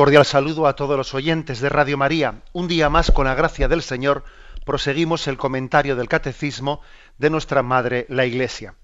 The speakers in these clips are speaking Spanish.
Cordial saludo a todos los oyentes de Radio María. Un día más, con la gracia del Señor, proseguimos el comentario del Catecismo de nuestra Madre, la Iglesia.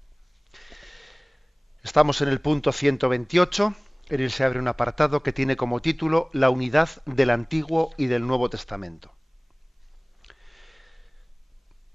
Estamos en el punto 128, en él se abre un apartado que tiene como título La unidad del Antiguo y del Nuevo Testamento.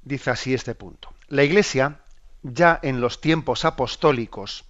Dice así este punto. La Iglesia, ya en los tiempos apostólicos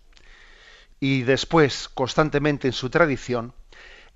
y después constantemente en su tradición,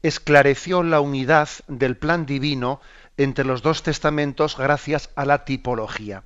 esclareció la unidad del plan divino entre los dos testamentos gracias a la tipología.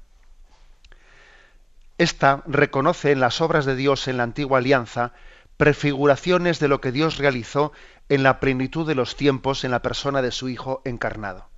Esta reconoce en las obras de Dios en la antigua alianza prefiguraciones de lo que Dios realizó en la plenitud de los tiempos en la persona de su Hijo encarnado.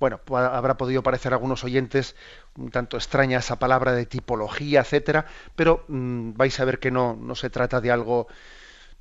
Bueno, habrá podido parecer a algunos oyentes un tanto extraña esa palabra de tipología, etcétera, pero mm, vais a ver que no, no se trata de algo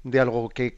de algo que,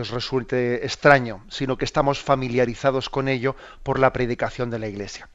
os resulte extraño, sino que estamos familiarizados con ello por la predicación de la Iglesia.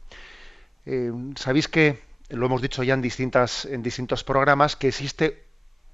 Eh, Sabéis que, lo hemos dicho ya en, distintas, en distintos programas, que existe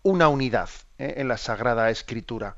una unidad eh, en la Sagrada Escritura.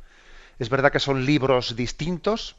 Es verdad que son libros distintos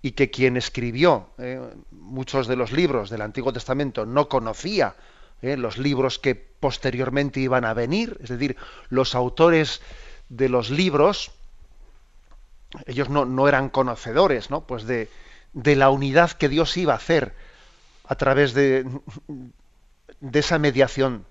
y que quien escribió eh, muchos de los libros del Antiguo Testamento no conocía los libros que posteriormente iban a venir, es decir, los autores de los libros, ellos no, eran conocedores, ¿no? Pues de, de, la unidad que Dios iba a hacer a través de, de esa mediación.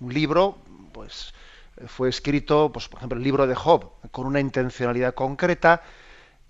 Un libro, pues, fue escrito, pues, por ejemplo, el libro de Job, con una intencionalidad concreta,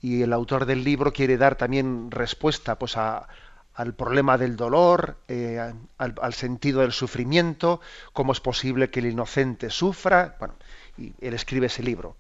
y el autor del libro quiere dar también respuesta, pues, a, al problema del dolor, eh, al, al, sentido del sufrimiento, cómo es posible que el inocente sufra. Bueno, él escribe ese libro.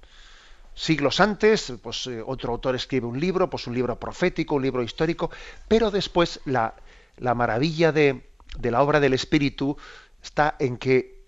Siglos antes, pues eh, otro autor escribe un libro, pues un libro profético, un libro histórico, pero después la, la maravilla de, de la obra del Espíritu está en que,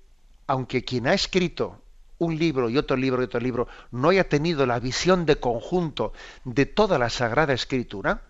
aunque quien ha escrito un libro y otro libro y otro libro no haya tenido la visión de conjunto de toda la Sagrada Escritura,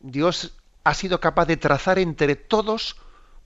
Dios ha sido capaz de trazar entre todos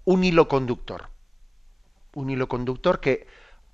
un hilo conductor. Un hilo conductor que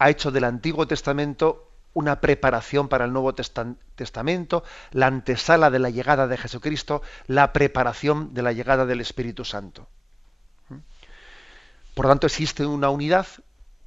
ha hecho del Antiguo Testamento una preparación para el Nuevo Testamento, la antesala de la llegada de Jesucristo, la preparación de la llegada del Espíritu Santo. Por lo tanto, existe una unidad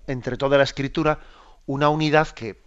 entre toda la escritura, una unidad que,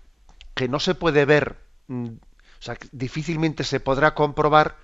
que no se puede ver, mm, o sea, difícilmente se podrá comprobar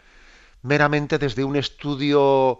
meramente desde un estudio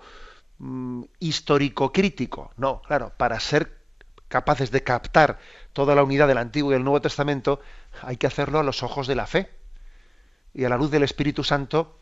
mm, histórico crítico. No, claro, para ser capaces de captar toda la unidad del Antiguo y del Nuevo Testamento, hay que hacerlo a los ojos de la fe y a la luz del Espíritu Santo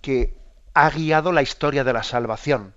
que ha guiado la historia de la salvación.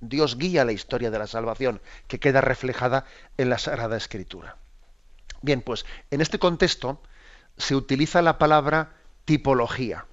Dios guía la historia de la salvación que queda reflejada en la Sagrada Escritura. Bien, pues en este contexto se utiliza la palabra tipología.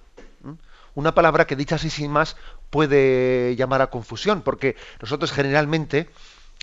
Una palabra que dicha así sin más puede llamar a confusión, porque nosotros generalmente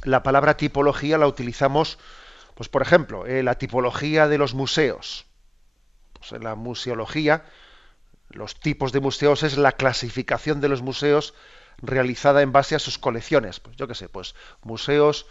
la palabra tipología la utilizamos pues por ejemplo, eh, la tipología de los museos. Pues en la museología, los tipos de museos es la clasificación de los museos realizada en base a sus colecciones. Pues yo qué sé, pues museos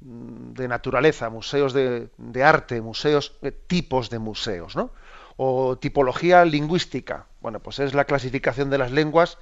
mm, de naturaleza, museos de, arte, museos, eh, tipos de museos, ¿no? O tipología lingüística. Bueno, pues es la clasificación de las lenguas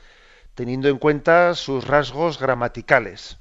teniendo en cuenta sus rasgos gramaticales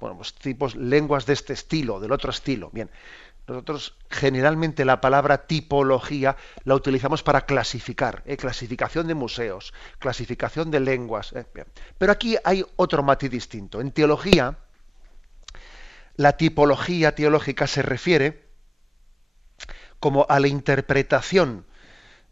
bueno, pues tipos, lenguas de este estilo, del otro estilo. Bien, nosotros generalmente la palabra tipología la utilizamos para clasificar, ¿eh? clasificación de museos, clasificación de lenguas. ¿eh? Pero aquí hay otro matiz distinto. En teología, la tipología teológica se refiere como a la interpretación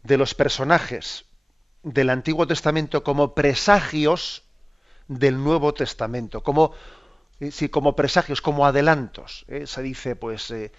de los personajes del Antiguo Testamento como presagios del Nuevo Testamento, como sí, como presagios, como adelantos. ¿eh? Se dice, pues, eh,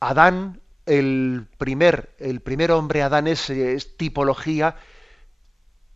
Adán el primer, el primer hombre Adán es, tipología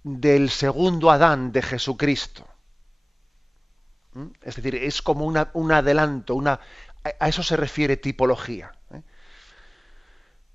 del segundo Adán de Jesucristo. ¿Mm? Es decir, es como una, un adelanto, una, a eso se refiere tipología. ¿eh?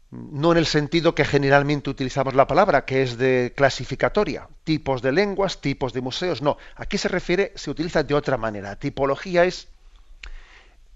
No en el sentido que generalmente utilizamos la palabra, que es de clasificatoria, tipos de lenguas, tipos de museos, no. Aquí se refiere, se utiliza de otra manera. Tipología es,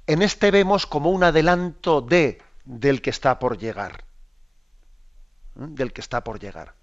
en este vemos como un adelanto de, del que está por llegar. ¿eh? Del que está por llegar.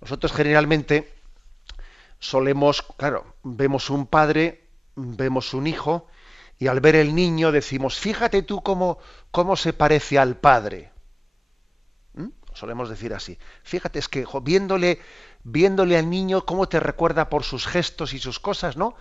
Nosotros generalmente solemos, claro, vemos un padre, vemos un hijo, y al ver el niño decimos, fíjate tú cómo, cómo se parece al padre. ¿Mm? Solemos decir así. Fíjate, es que viéndole, viéndole al niño cómo te recuerda por sus gestos y sus cosas, ¿no?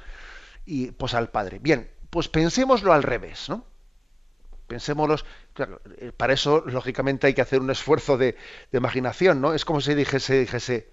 Y pues al padre. Bien, pues pensémoslo al revés, ¿no? Pensémoslo, eh, para eso lógicamente hay que hacer un esfuerzo de, imaginación, ¿no? Es como si dijese, dijese,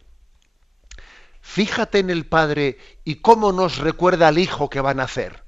fíjate en el padre y cómo nos recuerda al hijo que van a hacer.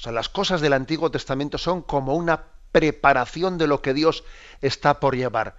O sea, las cosas del Antiguo Testamento son como una preparación de lo que Dios está por llevar.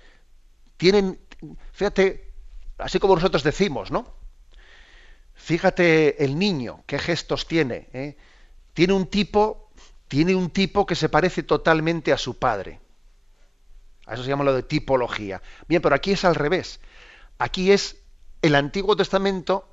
Tienen, fíjate, así como nosotros decimos, ¿no? Fíjate el niño, qué gestos tiene. ¿eh? Tiene un tipo, tiene un tipo que se parece totalmente a su padre. A eso se llama lo de tipología. Bien, pero aquí es al revés. Aquí es el Antiguo Testamento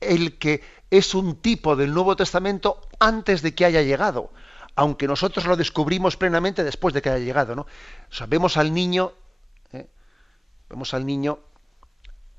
el que es un tipo del Nuevo Testamento antes de que haya llegado, aunque nosotros lo descubrimos plenamente después de que haya llegado, ¿no? Vemos al niño, ¿eh? vemos al niño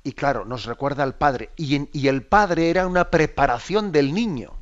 y claro, nos recuerda al padre y el padre era una preparación del niño.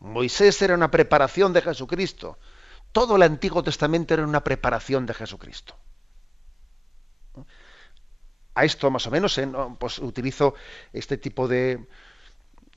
Moisés era una preparación de Jesucristo. Todo el Antiguo Testamento era una preparación de Jesucristo a esto más o menos, ¿eh? pues utilizo este tipo de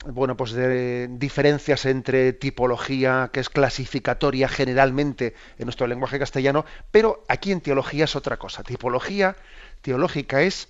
bueno, pues de diferencias entre tipología que es clasificatoria generalmente en nuestro lenguaje castellano, pero aquí en teología es otra cosa. Tipología teológica es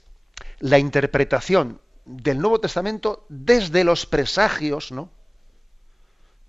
la interpretación del Nuevo Testamento desde los presagios, ¿no?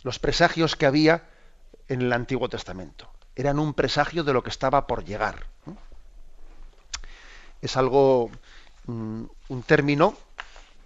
Los presagios que había en el Antiguo Testamento. Eran un presagio de lo que estaba por llegar. Es algo un término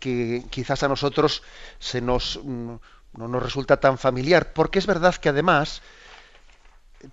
que quizás a nosotros se nos, mm, no nos resulta tan familiar, porque es verdad que además,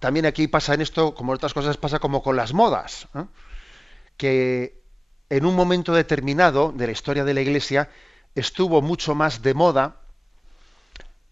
también aquí pasa en esto, como en otras cosas, pasa como con las modas, que en un momento determinado de la historia de la Iglesia estuvo mucho más de moda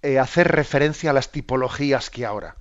eh, hacer referencia a las tipologías que ahora.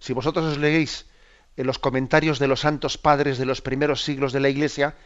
Si vosotros os leéis en los comentarios de los santos padres de los primeros siglos de la Iglesia,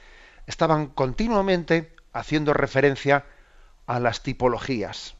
estaban continuamente haciendo referencia a las tipologías.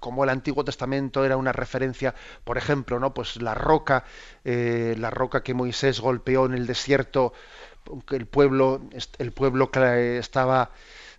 Como el Antiguo Testamento era una referencia, por ejemplo, ¿no? Pues la roca, eh, la roca que Moisés golpeó en el desierto, que el pueblo, el pueblo estaba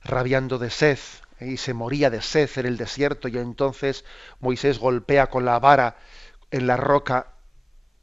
rabiando de sed y se moría de sed en el desierto, y entonces Moisés golpea con la vara en la roca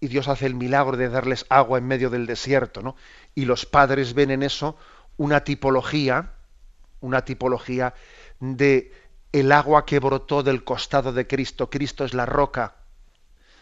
y Dios hace el milagro de darles agua en medio del desierto, ¿no? Y los padres ven en eso una tipología, una tipología de el agua que brotó del costado de Cristo. Cristo es la roca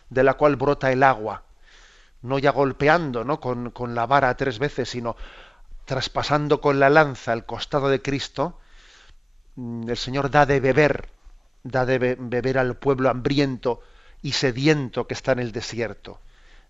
de la cual brota el agua, no ya golpeando ¿no? Con, la vara tres veces, sino traspasando con la lanza el costado de Cristo, mm, el Señor da de beber, da de beber al pueblo hambriento y sediento que está en el desierto.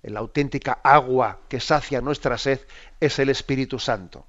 La auténtica agua que sacia nuestra sed es el Espíritu Santo.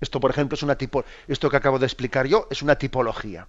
Esto, por ejemplo, es una tipo, esto que acabo de explicar yo es una tipología.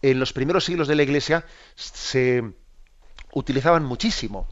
En los primeros siglos de la Iglesia se utilizaban muchísimo.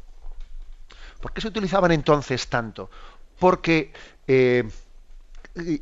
¿Por qué se utilizaban entonces tanto? Porque eh,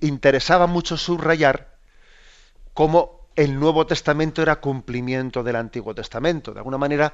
interesaba mucho subrayar cómo el Nuevo Testamento era cumplimiento del Antiguo Testamento. De alguna manera,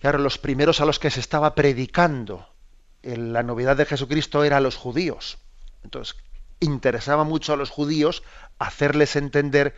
claro, los primeros a los que se estaba predicando en la novedad de Jesucristo eran los judíos. Entonces, interesaba mucho a los judíos hacerles entender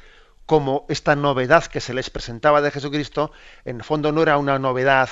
cómo esta novedad que se les presentaba de Jesucristo, en el fondo no era una novedad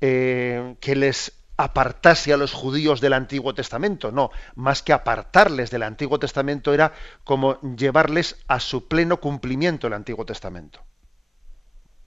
eh, que les apartase a los judíos del Antiguo Testamento, no, más que apartarles del Antiguo Testamento era como llevarles a su pleno cumplimiento el Antiguo Testamento.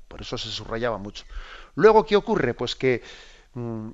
por eso se subrayaba mucho. Luego, ¿qué ocurre? Pues que mm,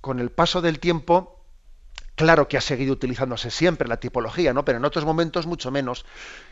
con el paso del tiempo, claro que ha seguido utilizándose siempre la tipología, ¿no? Pero en otros momentos mucho menos.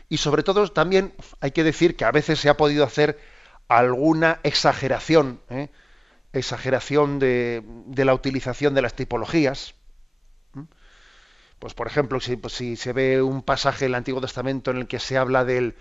Y sobre todo también hay que decir que a veces se ha podido hacer alguna exageración, ¿eh? exageración de, la utilización de las tipologías. Pues por ejemplo, si, pues, si se ve un pasaje del Antiguo Testamento en el que se habla del,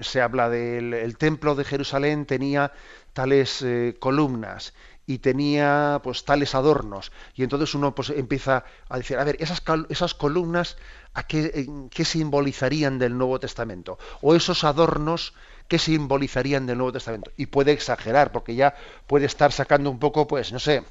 se habla del templo de Jerusalén tenía tales eh, columnas y tenía pues tales adornos. Y entonces uno pues empieza a decir a ver esas, esas columnas a qué, qué, simbolizarían del Nuevo Testamento o esos adornos qué simbolizarían del Nuevo Testamento y puede exagerar porque ya puede estar sacando un poco pues no sé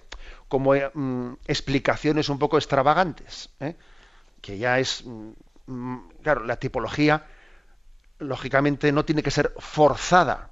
como eh, mm, explicaciones un poco extravagantes ¿eh? que ya es mm, mm, claro la tipología lógicamente no tiene que ser forzada,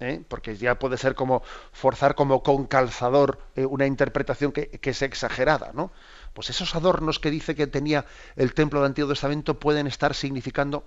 ¿eh? porque ya puede ser como forzar como con calzador eh, una interpretación que, es exagerada, ¿no? Pues esos adornos que dice que tenía el templo del Antiguo Testamento pueden estar significando,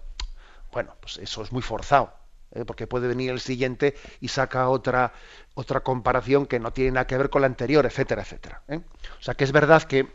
bueno, pues eso es muy forzado, ¿eh? porque puede venir el siguiente y saca otra otra comparación que no tiene nada que ver con la anterior, etcétera, etcétera. O sea que es verdad que,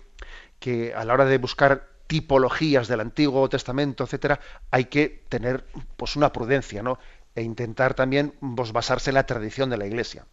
que a la hora de buscar tipologías del Antiguo Testamento, etcétera, hay que tener pues una prudencia, ¿no? E intentar también pues, basarse en la tradición de la Iglesia.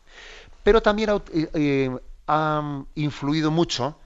Pero también ha, eh, eh, influido mucho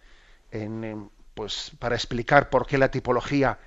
en, pues, para explicar por qué la tipología,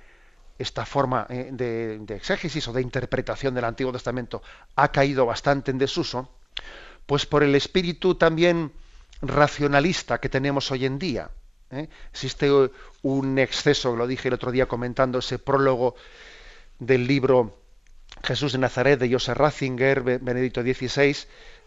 esta forma eh, de, exégesis o de interpretación del Antiguo Testamento, ha caído bastante en desuso, pues por el espíritu también racionalista que tenemos hoy en día. Existe un exceso, lo dije el otro día comentando ese prólogo del libro Jesús de Nazaret de Joseph Ratzinger, Benedicto XVI,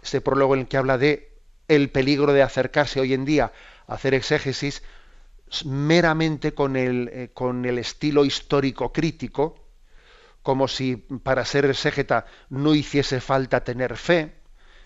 ese prólogo en el que habla de el peligro de acercarse hoy en día a hacer exégesis meramente con el, eh, con el estilo histórico crítico, como si para ser exégeta no hiciese falta tener fe,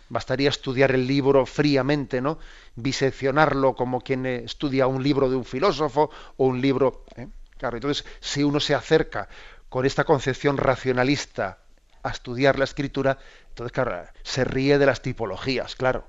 bastaría estudiar el libro fríamente, ¿no? Biseccionarlo como quien estudia un libro de un filósofo o un libro. ¿eh? Claro, entonces, si uno se acerca con esta concepción racionalista a estudiar la escritura, entonces, claro, se ríe de las tipologías, claro.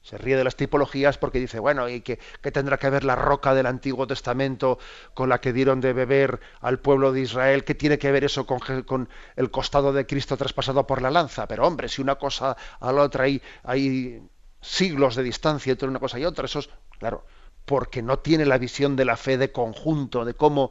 Se ríe de las tipologías porque dice, bueno, ¿y qué, tendrá que ver la roca del Antiguo Testamento con la que dieron de beber al pueblo de Israel? ¿Qué tiene que ver eso con, el costado de Cristo traspasado por la lanza? Pero hombre, si una cosa a la otra hay, hay siglos de distancia entre una cosa y otra, eso es, claro, porque no tiene la visión de la fe de conjunto, de cómo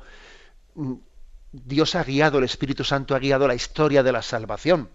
mm, Dios ha guiado, el Espíritu Santo ha guiado la historia de la salvación.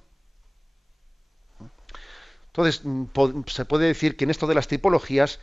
Entonces, mm, se puede decir que en esto de las tipologías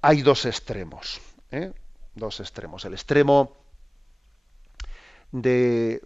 hay dos extremos. ¿eh? Dos extremos. El extremo de,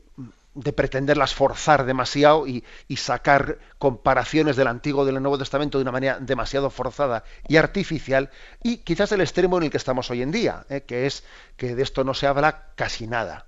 pretenderlas forzar demasiado y, sacar comparaciones del Antiguo y del Nuevo Testamento de una manera demasiado forzada y artificial, y quizás el extremo en el que estamos hoy en día, ¿eh? que es que de esto no se habla casi nada.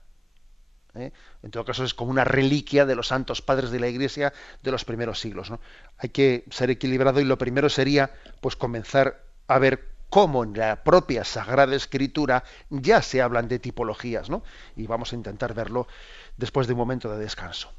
¿eh? en todo caso es como una reliquia de los santos padres de la Iglesia de los primeros siglos. ¿no? Hay que ser equilibrado y lo primero sería pues comenzar a ver cómo en la propia Sagrada Escritura ya se hablan de tipologías, ¿no? Y vamos a intentar verlo después de un momento de descanso.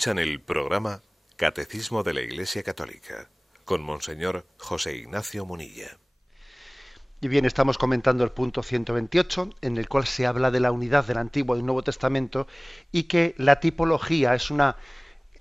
Escuchan el programa Catecismo de la Iglesia Católica con Monseñor José Ignacio Munilla. Y bien, estamos comentando el punto 128, en el cual se habla de la unidad del Antiguo y Nuevo Testamento y que la tipología es una,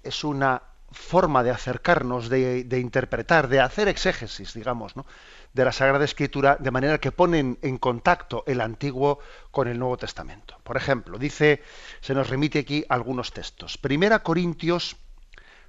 es una forma de acercarnos, de, de interpretar, de hacer exégesis, digamos, ¿no? De la Sagrada Escritura, de manera que ponen en contacto el Antiguo con el Nuevo Testamento. Por ejemplo, dice, se nos remite aquí algunos textos. Primera Corintios,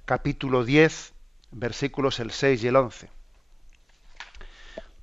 capítulo 10, versículos el 6 y el 11.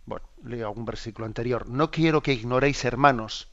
Bueno, leo algún versículo anterior. No quiero que ignoréis, hermanos,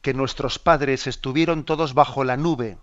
que nuestros padres estuvieron todos bajo la nube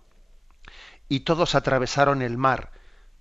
y todos atravesaron el mar.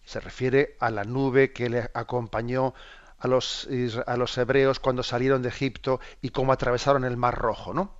Se refiere a la nube que le acompañó a los, a los hebreos cuando salieron de Egipto y cómo atravesaron el Mar Rojo, ¿no?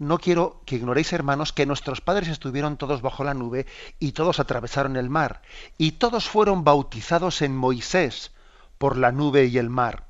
No quiero que ignoréis, hermanos, que nuestros padres estuvieron todos bajo la nube y todos atravesaron el mar, y todos fueron bautizados en Moisés por la nube y el mar.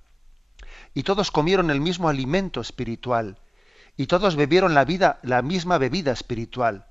Y todos comieron el mismo alimento espiritual, y todos bebieron la vida, la misma bebida espiritual,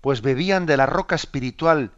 pues bebían de la roca espiritual,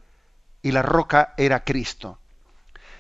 y la roca era Cristo.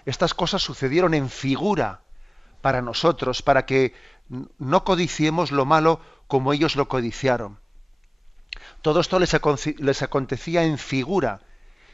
Estas cosas sucedieron en figura para nosotros, para que no codiciemos lo malo como ellos lo codiciaron. Todo esto les, acontecía en figura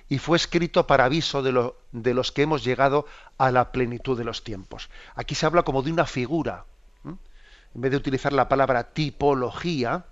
y fue escrito para aviso de, los que hemos llegado a la plenitud de los tiempos. Aquí se habla como de una figura. En vez de utilizar la palabra tipología,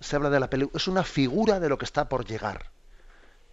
se habla de la. Es una figura de lo que está por llegar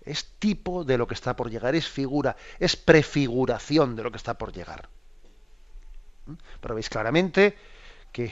es tipo de lo que está por llegar, es figura, es prefiguración de lo que está por llegar. ¿Mm? Pero veis claramente que,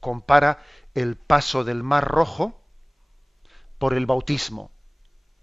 compara el paso del Mar Rojo por el bautismo.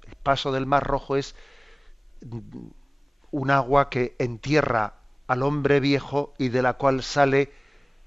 El paso del Mar Rojo es un agua que entierra al hombre viejo y de la cual sale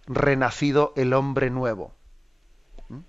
renacido el hombre nuevo. ¿Mm?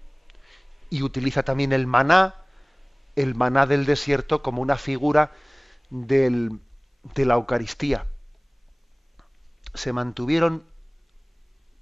Y utiliza también el maná el maná del desierto como una figura del, de la Eucaristía. Se mantuvieron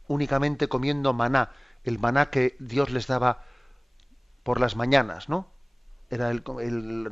únicamente comiendo maná, el maná que Dios les daba por las mañanas, ¿no? Era el,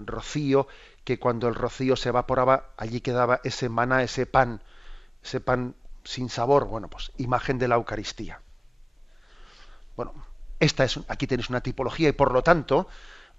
rocío que cuando el rocío se evaporaba, allí quedaba ese maná, ese pan, ese pan sin sabor, bueno, pues imagen de la Eucaristía. Bueno, esta es, aquí tenéis una tipología y por lo tanto,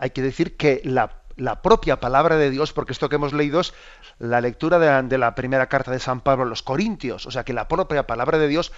hay que decir que la, propia palabra de Dios, porque esto que hemos leído es la lectura de la, primera carta de San Pablo a los Corintios, o sea que la propia palabra de Dios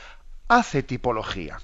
hace tipología.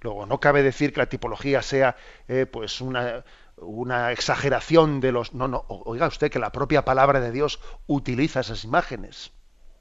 Luego, no cabe decir que la tipología sea eh, pues una, exageración de los... No, no, oiga usted que la propia palabra de Dios utiliza esas imágenes.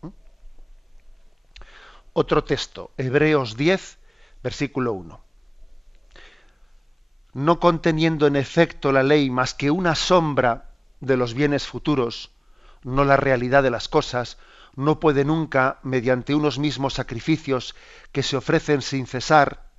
¿Mm? Otro texto, Hebreos 10, versículo 1 no conteniendo en efecto la ley más que una sombra de los bienes futuros, no la realidad de las cosas, no puede nunca, mediante unos mismos sacrificios que se ofrecen sin cesar,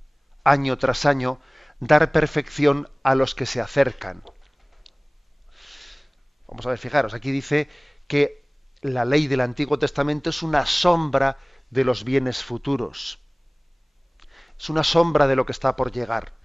año tras año, dar perfección a los que se acercan. Vamos a ver, fijaros, aquí dice que la ley del Antiguo Testamento es una sombra de los bienes futuros. Es una sombra de lo que está por llegar.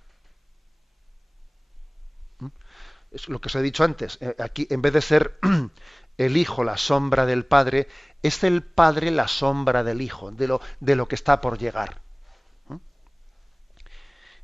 Lo que os he dicho antes, eh, aquí en vez de ser el hijo la sombra del padre, es el padre la sombra del hijo, de lo, de lo que está por llegar.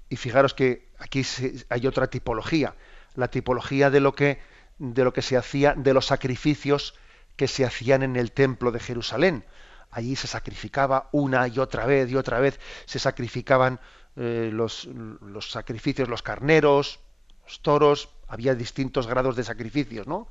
Y fijaros que aquí hay otra tipología, la tipología de lo que de lo que se hacía, de los sacrificios que se hacían en el templo de Jerusalén. Allí se sacrificaba una y otra vez y otra vez, se sacrificaban eh, los, los sacrificios, los carneros, los toros, había distintos grados de sacrificios, ¿no?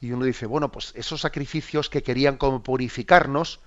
Y uno dice, bueno, pues esos sacrificios que querían como purificarnos,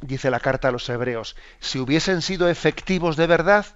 dice la carta a los hebreos, si hubiesen sido efectivos de verdad,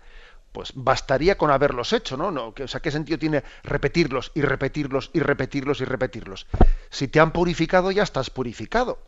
pues bastaría con haberlos hecho, ¿no? no o sea, ¿qué sentido tiene repetirlos y repetirlos y repetirlos y repetirlos? Si te han purificado, ya estás purificado.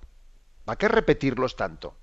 ¿Para qué repetirlos tanto?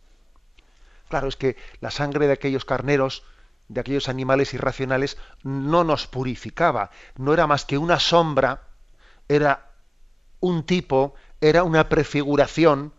Claro, es que la sangre de aquellos carneros de aquellos animales irracionales no nos purificaba, no era más que una sombra, era un tipo, era una prefiguración,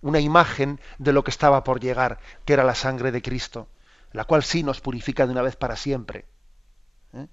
una imagen de lo que estaba por llegar, que era la sangre de Cristo, la cual sí nos purifica de una vez para siempre. ¿eh?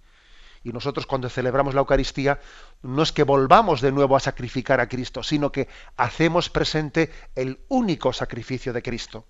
Y nosotros cuando celebramos la Eucaristía no es que volvamos de nuevo a sacrificar a Cristo, sino que hacemos presente el único sacrificio de Cristo.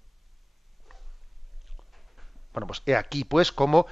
Bueno, pues he aquí pues como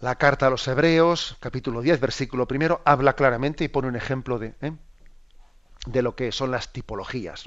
la carta a los Hebreos, capítulo 10, versículo primero, habla claramente y pone un ejemplo de, ¿eh? de lo que son las tipologías.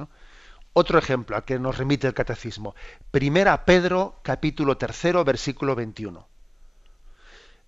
Otro ejemplo al que nos remite el catecismo. Primera Pedro, capítulo tercero, versículo 21.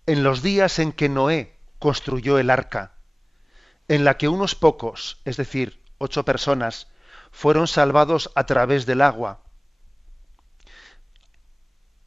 En los días en que Noé construyó el arca, en la que unos pocos, es decir, ocho personas, fueron salvados a través del agua.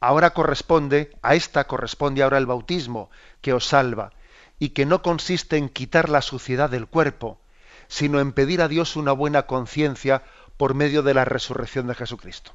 Ahora corresponde, a esta corresponde ahora el bautismo, que os salva, y que no consiste en quitar la suciedad del cuerpo, sino en pedir a Dios una buena conciencia por medio de la resurrección de Jesucristo.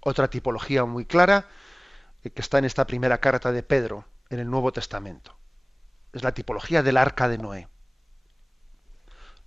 Otra tipología muy clara eh, que está en esta primera carta de Pedro, en el Nuevo Testamento. Es la tipología del arca de Noé.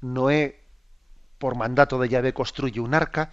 Noé, por mandato de Yahvé, construye un arca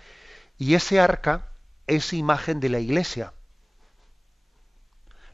y ese arca es imagen de la iglesia.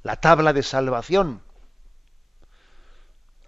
La tabla de salvación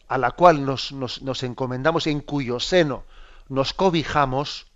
a la cual nos, nos, encomendamos y en cuyo seno nos cobijamos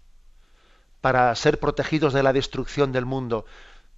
para ser protegidos de la destrucción del mundo,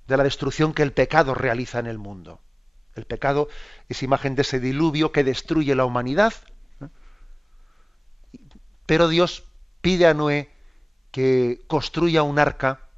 de la destrucción que el pecado realiza en el mundo. El pecado es imagen de ese diluvio que destruye la humanidad. Pero Dios pide a Noé que construya un arca,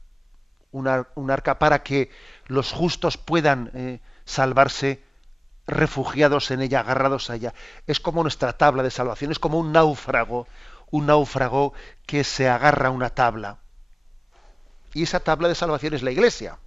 un arca para que los justos puedan eh, salvarse refugiados en ella, agarrados a ella. Es como nuestra tabla de salvación, es como un náufrago, un náufrago que se agarra a una tabla. Y esa tabla de salvación es la iglesia.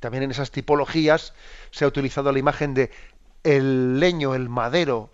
También en esas tipologías se ha utilizado la imagen de el leño, el madero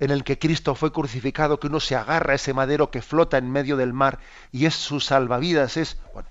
en el que Cristo fue crucificado, que uno se agarra a ese madero que flota en medio del mar y es su salvavidas. Es, bueno,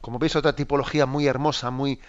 como veis, otra tipología muy hermosa, muy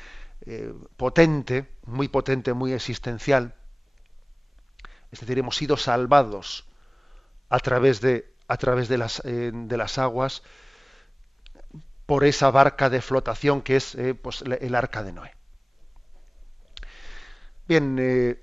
eh, potente, muy potente, muy existencial. Es decir, hemos sido salvados a través de, a través de, las, eh, de las aguas por esa barca de flotación que es eh, pues, el arca de Noé. Bien,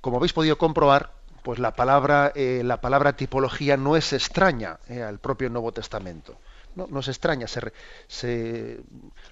como habéis podido comprobar, pues la palabra, eh, la palabra tipología no es extraña al propio Nuevo Testamento. No, no es extraña.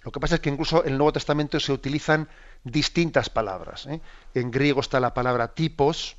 Lo que pasa es que incluso en el Nuevo Testamento se utilizan distintas palabras. En griego está la palabra tipos.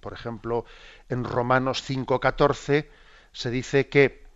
Por ejemplo, en Romanos 5.14 se dice que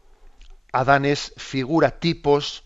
Adán es figura, tipos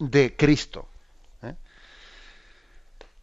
de Cristo.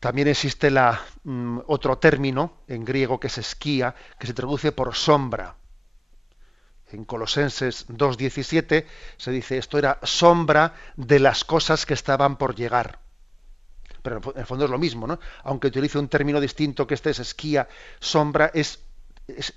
¿Eh? También existe la, mm, otro término en griego que es esquía, que se traduce por sombra. En Colosenses 2.17 se dice esto era sombra de las cosas que estaban por llegar. Pero en el fondo es lo mismo, ¿no? Aunque utilice un término distinto que este es esquía, sombra es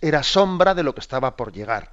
era sombra de lo que estaba por llegar.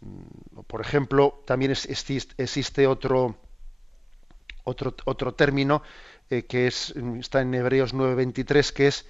Mm, por ejemplo, también existe otro, otro término eh, que es, está en Hebreos 9:23, que es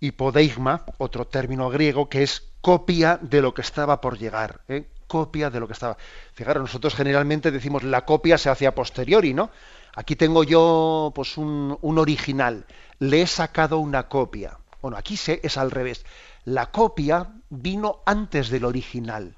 hipodeigma, otro término griego, que es copia de lo que estaba por llegar. ¿eh? Copia de lo que estaba. Fijaros, nosotros generalmente decimos la copia se hace a posteriori, ¿no? Aquí tengo yo pues un, un original, le he sacado una copia. Bueno, aquí se, es al revés. La copia vino antes del original.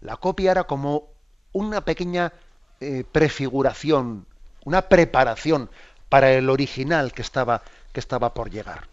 La copia era como una pequeña eh, prefiguración, una preparación para el original que estaba, que estaba por llegar.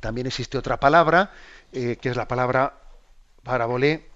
También existe otra palabra, eh, que es la palabra parábole.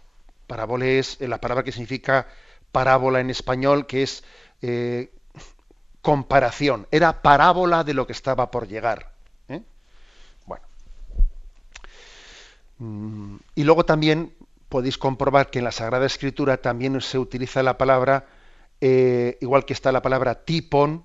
Parábole es eh, la palabra que significa parábola en español, que es comparación. Era parábola de lo que estaba por llegar. Bueno. Mm, y luego también podéis comprobar que en la Sagrada Escritura también se utiliza la palabra, eh, igual que está la palabra tipon,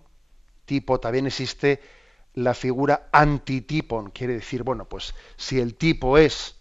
tipo, también existe la figura antitipon, quiere decir, bueno, pues si el tipo es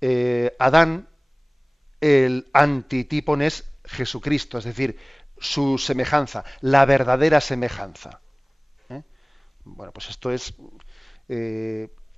eh, Adán, el antitipon es Jesucristo, es decir, su semejanza, la verdadera semejanza. ¿eh? Bueno, pues esto es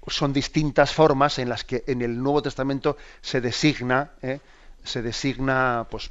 son distintas formas en las que en el Nuevo Testamento se designa, se designa pues,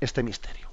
este misterio.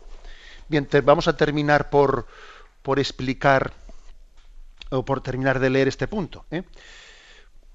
Bien, vamos a terminar por, por explicar o por terminar de leer este punto. ¿eh?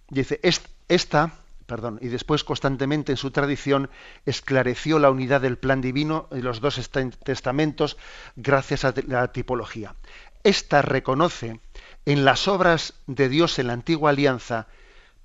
Dice, esta, perdón, y después constantemente en su tradición esclareció la unidad del plan divino en los dos testamentos gracias a la tipología. Esta reconoce en las obras de Dios en la antigua alianza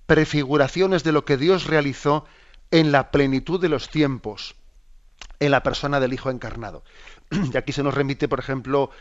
prefiguraciones de lo que Dios realizó en la plenitud de los tiempos, en la persona del Hijo encarnado. Y aquí se nos remite, por ejemplo,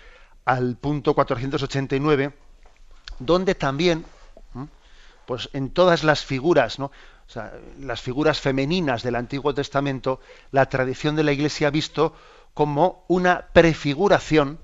al punto 489, donde también, pues en todas las figuras, ¿no? las figuras femeninas del Antiguo Testamento, la tradición de la Iglesia ha visto como una prefiguración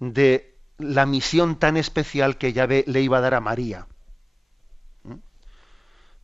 de la misión tan especial que Yahvé le iba a dar a María.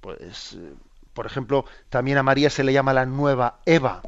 Pues, eh, por ejemplo, también a María se le llama la nueva Eva,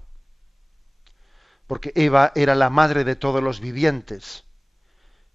porque Eva era la madre de todos los vivientes.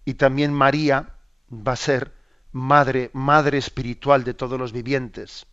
Y también María va a ser madre, madre espiritual de todos los vivientes.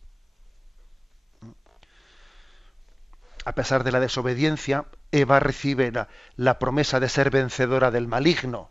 A pesar de la desobediencia, Eva recibe la, promesa de ser vencedora del maligno.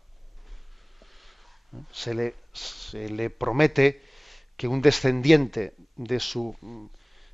Se le, se le, promete que un descendiente de su,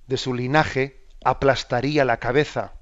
de su linaje aplastaría la cabeza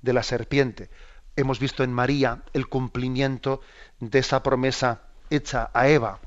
de la serpiente. Hemos visto en María el cumplimiento de esa promesa hecha a Eva.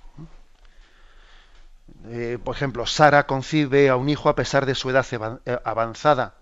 Eh, por ejemplo, Sara concibe a un hijo a pesar de su edad eh, avanzada.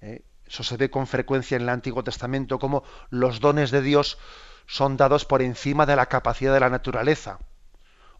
Eh, eso se ve con frecuencia en el Antiguo Testamento, como los dones de Dios son dados por encima de la capacidad de la naturaleza.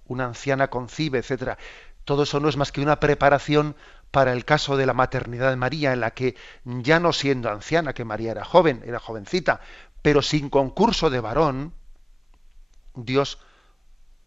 Una anciana concibe, etc. Todo eso no es más que una preparación para el caso de la maternidad de María, en la que ya no siendo anciana, que María era joven, era jovencita, pero sin concurso de varón, Dios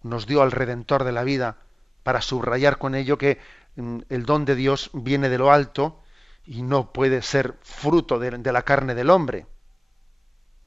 nos dio al Redentor de la vida para subrayar con ello que mm, el don de Dios viene de lo alto y no puede ser fruto de, la carne del hombre.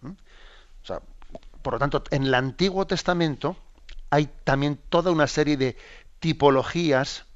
¿Mm? por lo tanto, en el Antiguo Testamento hay también toda una serie de tipologías,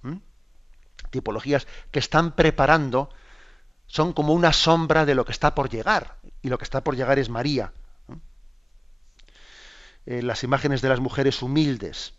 tipologías que están preparando, son como una sombra de lo que está por llegar. Y lo que está por llegar es María. Eh, las imágenes de las mujeres humildes.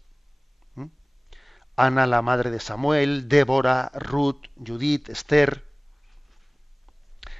Ana, la madre de Samuel, Débora, Ruth, Judith, Esther.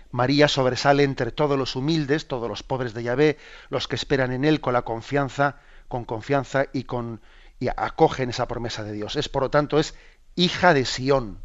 María sobresale entre todos los humildes, todos los pobres de Yahvé, los que esperan en él con la confianza, con confianza y con y acogen esa promesa de Dios. Es por lo tanto es hija de Sión.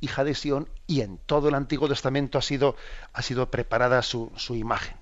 Hija de Sión y en todo el Antiguo Testamento ha sido, ha sido preparada su, su imagen.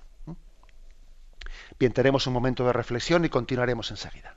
Bien, tenemos un momento de reflexión y continuaremos enseguida.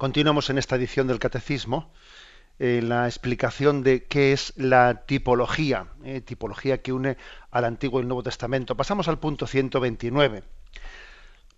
Continuamos en esta edición del Catecismo en la explicación de qué es la tipología, eh, tipología que une al Antiguo y el Nuevo Testamento. Pasamos al punto 129.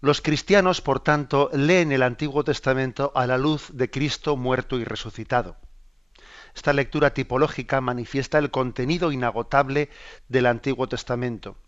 Los cristianos, por tanto, leen el Antiguo Testamento a la luz de Cristo muerto y resucitado. Esta lectura tipológica manifiesta el contenido inagotable del Antiguo Testamento.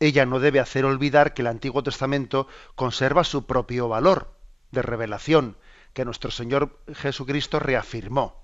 Ella no debe hacer olvidar que el Antiguo Testamento conserva su propio valor de revelación, que nuestro Señor Jesucristo reafirmó.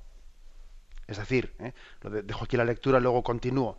Es decir, ¿eh? dejo aquí la lectura, luego continúo.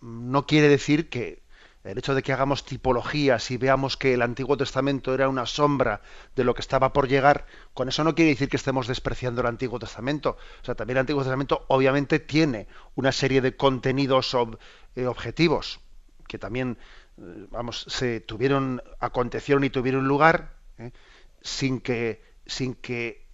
No quiere decir que el hecho de que hagamos tipologías y veamos que el Antiguo Testamento era una sombra de lo que estaba por llegar, con eso no quiere decir que estemos despreciando el Antiguo Testamento. O sea, también el Antiguo Testamento obviamente tiene una serie de contenidos eh, objetivos que también, eh, vamos, se tuvieron, acontecieron y tuvieron lugar sin que, sin que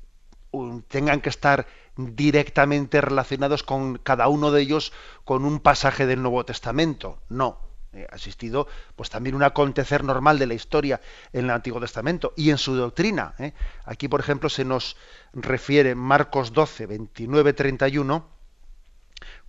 tengan que estar directamente relacionados con cada uno de ellos con un pasaje del Nuevo Testamento. No, eh, ha existido pues también un acontecer normal de la historia en el Antiguo Testamento y en su doctrina. ¿eh? Aquí, por ejemplo, se nos refiere Marcos 12, 29, 31,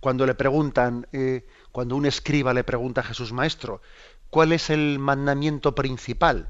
cuando le preguntan, eh, cuando un escriba le pregunta a Jesús Maestro, ¿cuál es el mandamiento principal?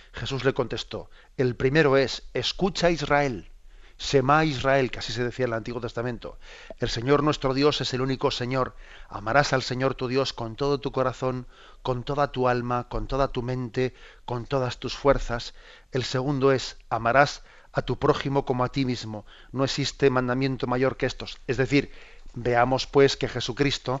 Jesús le contestó, el primero es, escucha Israel. Sema Israel, que así se decía en el Antiguo Testamento. El Señor nuestro Dios es el único Señor. Amarás al Señor tu Dios con todo tu corazón, con toda tu alma, con toda tu mente, con todas tus fuerzas. El segundo es, amarás a tu prójimo como a ti mismo. No existe mandamiento mayor que estos. Es decir, veamos pues que Jesucristo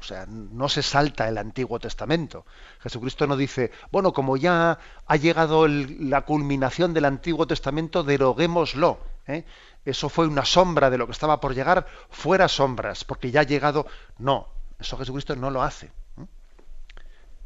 o sea, no se salta el Antiguo Testamento. Jesucristo no dice, bueno, como ya ha llegado la culminación del Antiguo Testamento, deroguémoslo. ¿eh? Eso fue una sombra de lo que estaba por llegar, fuera sombras, porque ya ha llegado. No, eso Jesucristo no lo hace. ¿eh?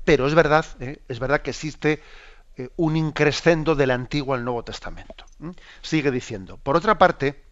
Pero es verdad, ¿eh? es verdad que existe un increscendo del Antiguo al Nuevo Testamento. Sigue diciendo. Por otra parte,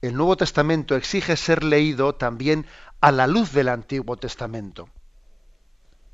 el Nuevo Testamento exige ser leído también a la luz del Antiguo Testamento.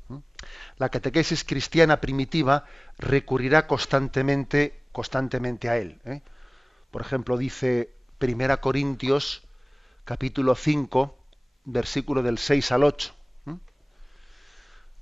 ¿Mm? La catequesis cristiana primitiva recurrirá constantemente, constantemente a él. ¿eh? Por ejemplo, dice 1 Corintios capítulo 5, versículo del 6 al 8. ¿Mm?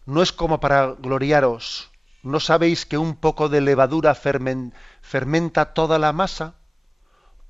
No es como para gloriaros. ¿No sabéis que un poco de levadura fermenta toda la masa?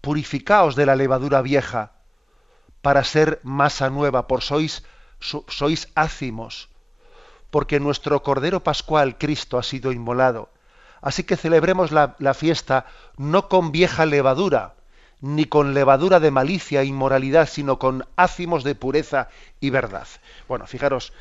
Purificaos de la levadura vieja para ser masa nueva, por sois, sois ácimos, porque nuestro Cordero Pascual, Cristo, ha sido inmolado. Así que celebremos la, fiesta no con vieja levadura, ni con levadura de malicia e inmoralidad, sino con ácimos de pureza y verdad. Bueno, fijaros,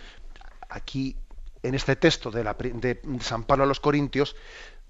aquí en este texto de, San Pablo a los Corintios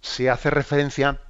se hace referencia,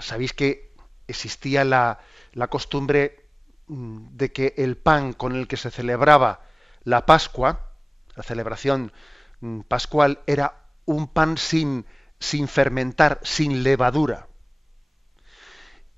sabéis que existía la, la costumbre de que el pan con el que se celebraba la Pascua, la celebración mm, pascual, era un pan sin, sin fermentar, sin levadura.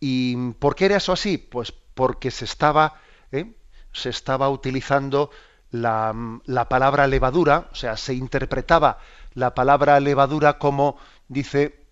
¿Y por qué era eso así? Pues porque se estaba, ¿eh? se estaba utilizando la, mm, la, palabra levadura, o sea, se interpretaba la palabra levadura como, dice,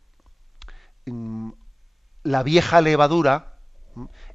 la vieja levadura,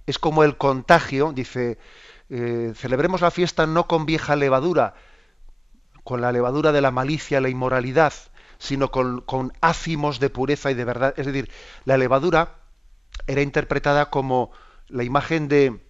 es como el contagio, dice, eh, celebremos la fiesta no con vieja levadura, con la levadura de la malicia, la inmoralidad, sino con, ácimos de pureza y de verdad. Es decir, la levadura era interpretada como la imagen de,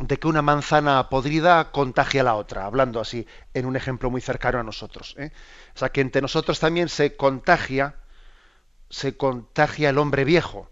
de que una manzana podrida contagia a la otra, hablando así en un ejemplo muy cercano a nosotros. ¿eh? O sea, que entre nosotros también se contagia, se contagia el hombre viejo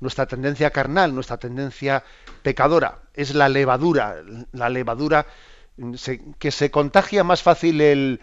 nuestra tendencia carnal, nuestra tendencia pecadora, es la levadura, la levadura que se contagia más fácil el,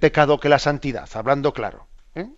pecado que la santidad, hablando claro. ¿eh?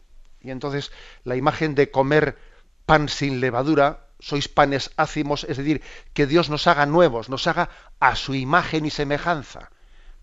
Y entonces la imagen de comer pan sin levadura, sois panes ácimos, es decir, que Dios nos haga nuevos, nos haga a su imagen y semejanza,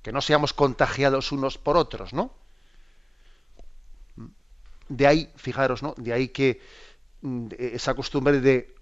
que no seamos contagiados unos por otros, ¿no? De ahí, fijaros, ¿no? De ahí que Mm, esa costumbre de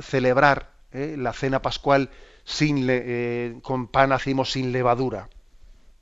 celebrar eh, la cena pascual sin eh, con pan hacemos sin levadura.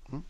¿Mm?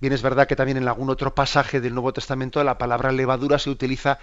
Bien, es verdad que también en algún otro pasaje del Nuevo Testamento la palabra levadura se utiliza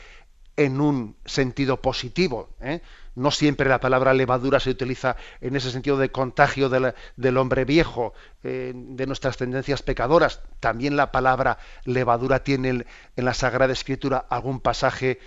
en un sentido positivo. ¿eh? No siempre la palabra levadura se utiliza en ese sentido de contagio del hombre viejo, eh, de nuestras tendencias pecadoras. También la palabra levadura tiene en la Sagrada Escritura algún pasaje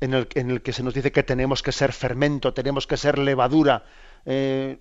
en el, que se nos dice que tenemos que ser fermento, tenemos que ser levadura. Eh,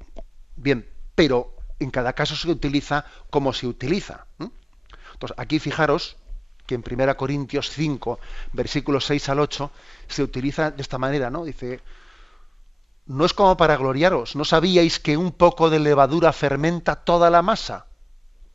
bien, pero en cada caso se utiliza como se utiliza. Entonces, aquí fijaros que en 1 Corintios 5, versículos 6 al 8, se utiliza de esta manera, ¿no? Dice, no es como para gloriaros. ¿No sabíais que un poco de levadura fermenta toda la masa?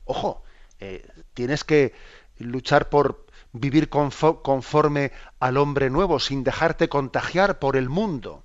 Ojo, eh, tienes que luchar por vivir conforme al hombre nuevo, sin dejarte contagiar por el mundo,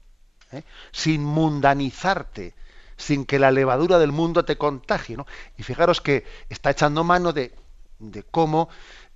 ¿eh? sin mundanizarte, sin que la levadura del mundo te contagie. Y fijaros que está echando mano de, de cómo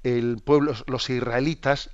el pueblo, los israelitas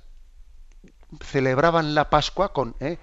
celebraban la Pascua con, ¿eh?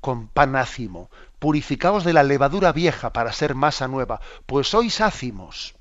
con pan ácimo. Purificaos de la levadura vieja para ser masa nueva, pues sois ácimos.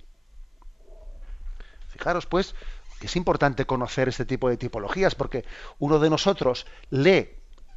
Fijaros, pues, que es importante conocer este tipo de tipologías, porque uno de nosotros lee,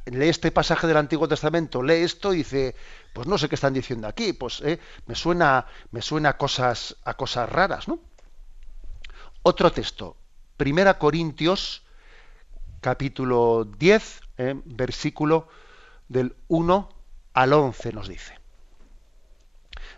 lee este pasaje del Antiguo Testamento, lee esto y dice, pues no sé qué están diciendo aquí, pues ¿eh? me suena, me suena a cosas, a cosas raras, ¿no? Otro texto, Primera Corintios, capítulo 10, ¿eh? versículo del 1 al 11 nos dice.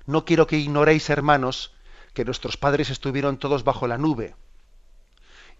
No quiero que ignoréis, hermanos, que nuestros padres estuvieron todos bajo la nube,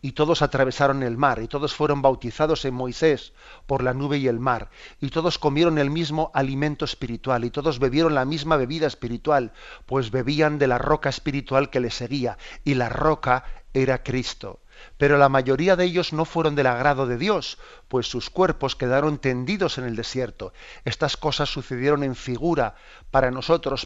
y todos atravesaron el mar, y todos fueron bautizados en Moisés por la nube y el mar, y todos comieron el mismo alimento espiritual, y todos bebieron la misma bebida espiritual, pues bebían de la roca espiritual que les seguía, y la roca era Cristo. Pero la mayoría de ellos no fueron del agrado de Dios, pues sus cuerpos quedaron tendidos en el desierto. Estas cosas sucedieron en figura para nosotros,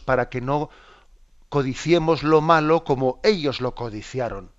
para que no codiciemos lo malo como ellos lo codiciaron.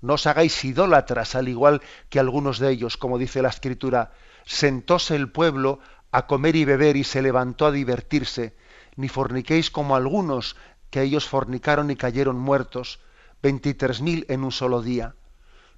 No os hagáis idólatras, al igual que algunos de ellos, como dice la Escritura. Sentóse el pueblo a comer y beber y se levantó a divertirse. Ni forniquéis como algunos, que ellos fornicaron y cayeron muertos, veintitrés mil en un solo día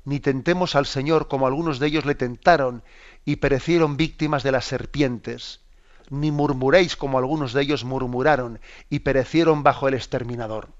ni tentemos al Señor como algunos de ellos le tentaron y perecieron víctimas de las serpientes, ni murmuréis como algunos de ellos murmuraron y perecieron bajo el exterminador.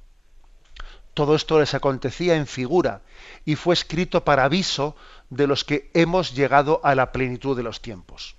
Todo esto les acontecía en figura y fue escrito para aviso de los que hemos llegado a la plenitud de los tiempos.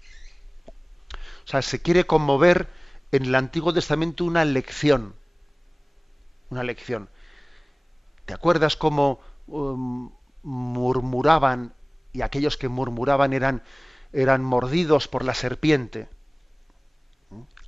O sea, se quiere conmover en el Antiguo Testamento una lección. Una lección. ¿Te acuerdas cómo um, murmuraban y aquellos que murmuraban eran, eran mordidos por la serpiente.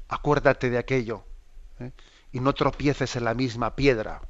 Acuérdate de aquello ¿eh? y no tropieces en la misma piedra.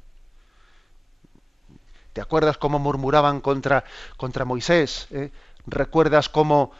¿Te acuerdas cómo murmuraban contra, contra Moisés? ¿Eh? ¿Recuerdas cómo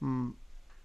mm,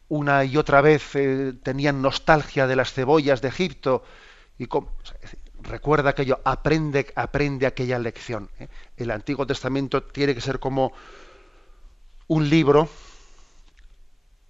una y otra vez eh, tenían nostalgia de las cebollas de Egipto? Y cómo, recuerda aquello, aprende, aprende aquella lección. ¿eh? El Antiguo Testamento tiene que ser como un libro,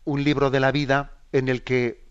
un libro de la vida en el que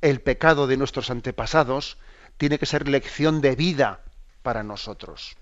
el pecado de nuestros antepasados tiene que ser lección de vida para nosotros.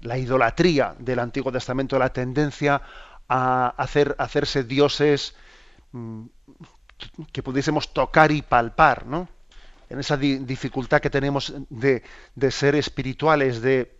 La idolatría del Antiguo Testamento, la tendencia a hacer, hacerse dioses mm, que pudiésemos tocar y palpar, ¿no? En esa dificultad que tenemos de, ser espirituales, de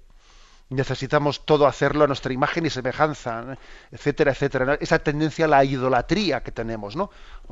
necesitamos todo hacerlo a nuestra imagen y semejanza, etcétera, etcétera. Esa tendencia a la idolatría que tenemos, ¿no?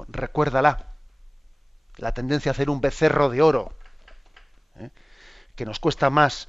Recuérdala. La tendencia a hacer un becerro de oro, ¿eh? que nos cuesta más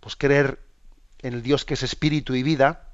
pues creer en el Dios que es espíritu y vida,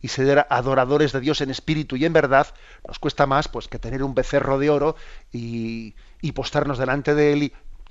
y ser adoradores de Dios en espíritu y en verdad, nos cuesta más pues que tener un becerro de oro y, y postrarnos delante de él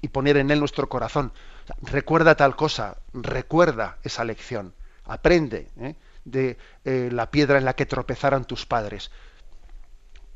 y, poner en él nuestro corazón. recuerda tal cosa, recuerda esa lección, aprende ¿eh? de eh, la piedra en la que tropezaron tus padres.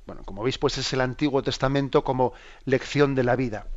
Bueno, como veis, pues es el Antiguo Testamento como lección de la vida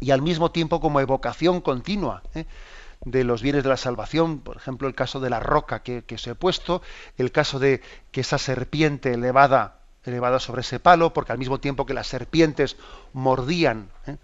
y al mismo tiempo como evocación continua. ¿eh? De los bienes de la salvación, por ejemplo, el caso de la roca que, que se he puesto, el caso de que esa serpiente elevada elevada sobre ese palo, porque al mismo tiempo que las serpientes mordían, ¿eh?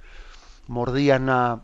mordían a,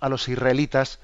a los israelitas,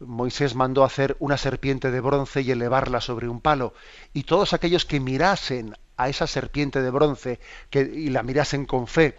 Moisés mandó hacer una serpiente de bronce y elevarla sobre un palo. Y todos aquellos que mirasen a esa serpiente de bronce y la mirasen con fe,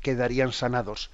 quedarían sanados.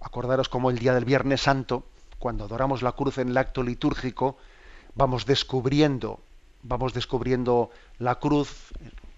Acordaros como el día del Viernes Santo, cuando adoramos la cruz en el acto litúrgico, vamos descubriendo, vamos descubriendo la cruz,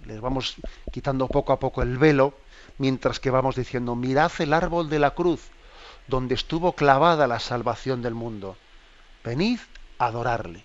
les vamos quitando poco a poco el velo, mientras que vamos diciendo, mirad el árbol de la cruz, donde estuvo clavada la salvación del mundo. Venid a adorarle.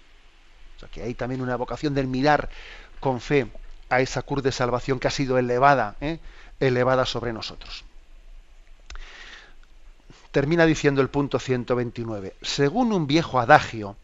O sea que hay también una vocación del mirar con fe a esa cruz de salvación que ha sido elevada, ¿eh? elevada sobre nosotros. Termina diciendo el punto 129. Según un viejo adagio,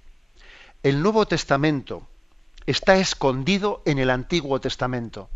el Nuevo Testamento está escondido en el Antiguo Testamento,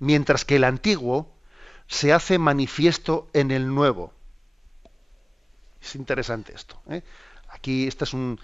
mientras que el Antiguo se hace manifiesto en el Nuevo. Es interesante esto. ¿eh? Aquí este es un,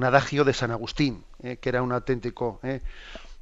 adagio de San Agustín, ¿eh? que era un auténtico, ¿eh?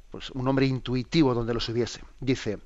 pues un hombre intuitivo donde lo subiese. Dice,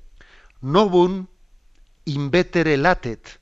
novum invetere latet,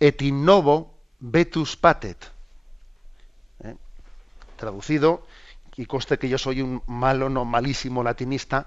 et in novo vetus patet. Traducido, y conste que yo soy un malo, no malísimo latinista,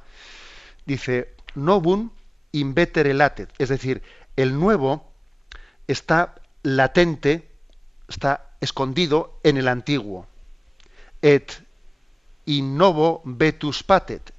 dice, novum invetere latet, es decir, el nuevo está latente, está escondido en el antiguo. Et in novo vetus patet.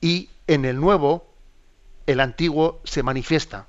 Y en el nuevo, el antiguo se manifiesta.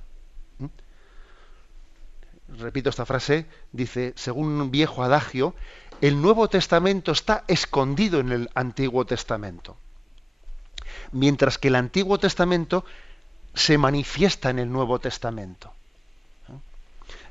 Repito esta frase, dice, según un viejo adagio, el Nuevo Testamento está escondido en el Antiguo Testamento. Mientras que el Antiguo Testamento se manifiesta en el Nuevo Testamento.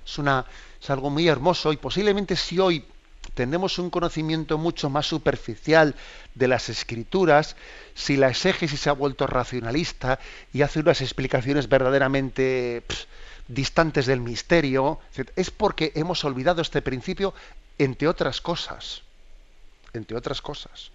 Es, una, es algo muy hermoso y posiblemente si hoy tenemos un conocimiento mucho más superficial de las escrituras, si la exégesis se ha vuelto racionalista y hace unas explicaciones verdaderamente distantes del misterio, es porque hemos olvidado este principio entre otras cosas. Entre otras cosas.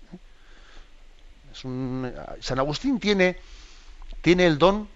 San Agustín tiene, tiene el don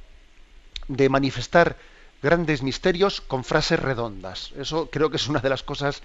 de manifestar grandes misterios con frases redondas. Eso creo que es una de las cosas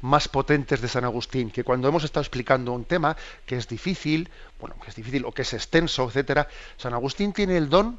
más potentes de San Agustín, que cuando hemos estado explicando un tema que es difícil, bueno, que es difícil o que es extenso, etcétera, San Agustín tiene el don,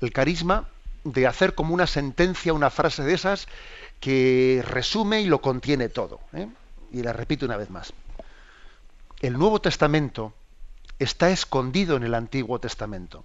el carisma de hacer como una sentencia, una frase de esas que resume y lo contiene todo. ¿eh? Y la repito una vez más. El Nuevo Testamento está escondido en el Antiguo Testamento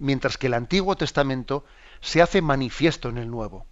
mientras que el Antiguo Testamento se hace manifiesto en el Nuevo.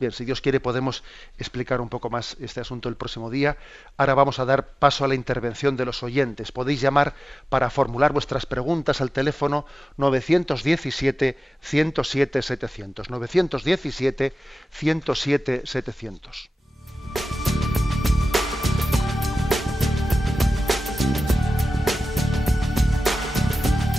Bien, si Dios quiere podemos explicar un poco más este asunto el próximo día. Ahora vamos a dar paso a la intervención de los oyentes. Podéis llamar para formular vuestras preguntas al teléfono 917 107 700. 917 107 700.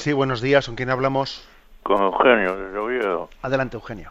Sí, buenos días. ¿Con quién hablamos? Con Eugenio, desde Oviedo. Adelante, Eugenio.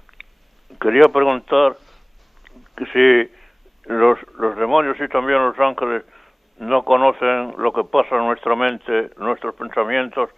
Quería preguntar si los, los demonios y también los ángeles no conocen lo que pasa en nuestra mente, nuestros pensamientos,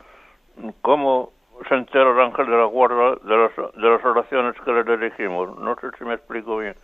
¿cómo se entera el ángel de la guarda de las, de las oraciones que le dirigimos? No sé si me explico bien.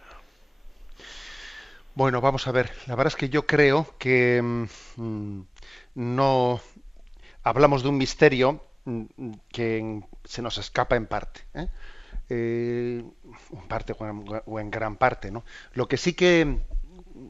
Bueno, vamos a ver. La verdad es que yo creo que mm, no, hablamos de un misterio mm, que se nos escapa en parte. ¿eh? Eh, en parte o en, gran parte. ¿no? Lo que sí que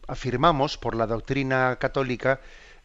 afirmamos por la doctrina católica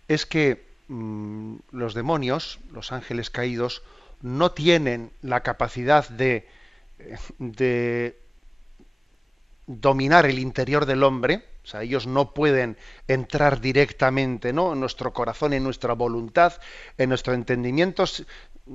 es que mm, los demonios, los ángeles caídos, no tienen la capacidad de, de dominar el interior del hombre, o sea, ellos no pueden entrar directamente ¿no? en nuestro corazón, en nuestra voluntad, en nuestro entendimiento,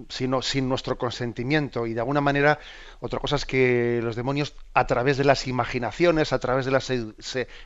sino sin nuestro consentimiento. Y de alguna manera, otra cosa es que los demonios, a través de las imaginaciones, a través de las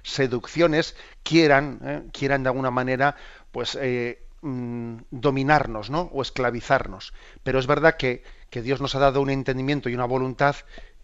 seducciones, quieran, ¿eh? quieran de alguna manera, pues eh, mm, dominarnos, ¿no? O esclavizarnos. Pero es verdad que, que, Dios nos ha dado un entendimiento y una voluntad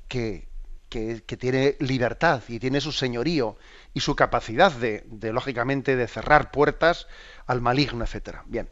que, que, tiene libertad y tiene su señorío y su capacidad de, lógicamente, de cerrar puertas al maligno, etcétera. Bien.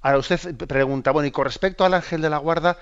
Ahora usted pregunta, bueno, y con respecto al ángel de la guarda,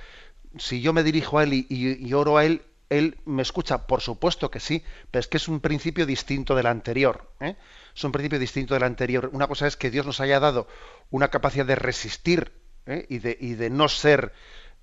si yo me dirijo a él y, oro a él, él me escucha, por supuesto que sí, pero es que es un principio distinto del anterior. ¿eh? Es un principio distinto del anterior. Una cosa es que Dios nos haya dado una capacidad de resistir ¿eh? y, de, y, de, no ser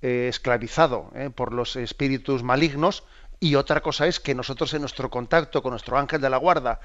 eh, esclavizado por los espíritus malignos, y otra cosa es que nosotros en nuestro contacto con nuestro ángel de la guarda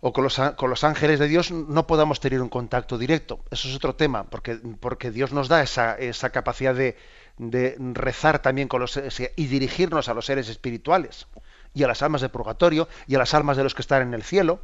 o con los, con los, ángeles de Dios no podamos tener un contacto directo. Eso es otro tema, porque, porque Dios nos da esa, esa capacidad de, de, rezar también con los y dirigirnos a los seres espirituales y a las almas de purgatorio y a las almas de los que están en el cielo.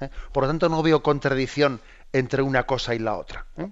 ¿eh? Por lo tanto, no veo contradicción entre una cosa y la otra. ¿eh?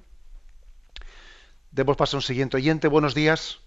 Demos paso a un siguiente oyente. Buenos días.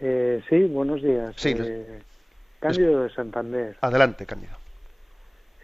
Eh, sí, buenos días. Sí, eh, Cándido de Santander. Adelante, Cándido.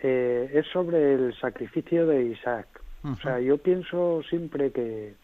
Eh, es sobre el sacrificio de Isaac. O sea, yo pienso siempre que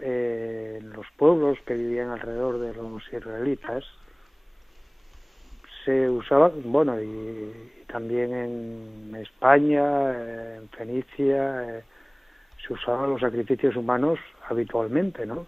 eh, los pueblos que vivían alrededor de los israelitas se usaban, bueno, y, también en España, en Fenicia, eh, se usaban los sacrificios humanos habitualmente, ¿no?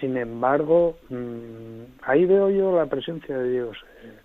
Sin embargo, mmm, ahí veo yo la presencia de Dios. Eh,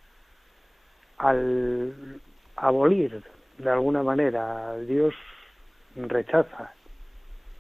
al abolir de alguna manera, Dios rechaza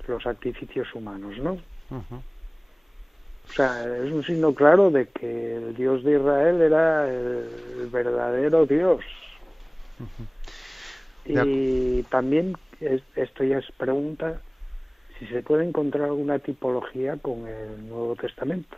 los sacrificios humanos, ¿no? O sea, es un signo claro de que el Dios de Israel era el, verdadero Dios. Y también esto ya es pregunta si se puede encontrar alguna tipología con el Nuevo Testamento.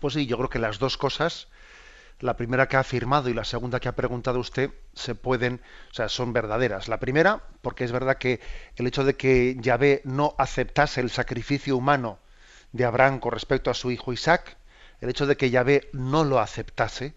Pues sí, yo creo que las dos cosas la primera que ha afirmado y la segunda que ha preguntado usted se pueden, o sea, son verdaderas. La primera, porque es verdad que el hecho de que Yahvé no aceptase el sacrificio humano de Abraham con respecto a su hijo Isaac, el hecho de que Yahvé no lo aceptase,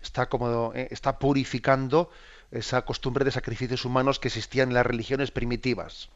está como eh, está purificando esa costumbre de sacrificios humanos que existían en las religiones primitivas.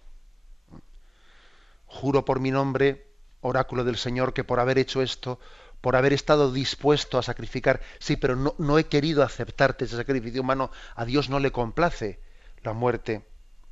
Juro por mi nombre, oráculo del Señor, que por haber hecho esto por haber estado dispuesto a sacrificar, sí, pero no, he querido aceptarte ese sacrificio humano, a Dios no le complace la muerte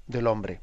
del hombre.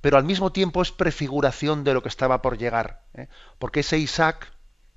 Pero al mismo tiempo es prefiguración de lo que estaba por llegar, ¿eh? porque ese Isaac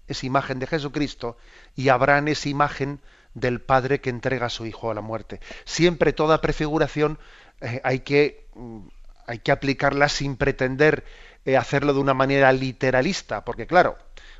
es imagen de Jesucristo y Abraham es imagen del Padre que entrega a su Hijo a la muerte. Siempre toda prefiguración eh, hay, que, mm, hay que aplicarla sin pretender eh, hacerlo de una manera literalista, porque claro,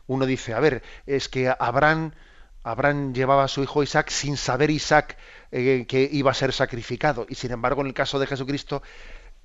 uno dice, a ver, es que Abraham, llevaba a su hijo Isaac sin saber Isaac eh, que iba a ser sacrificado. Y sin embargo, en el caso de Jesucristo,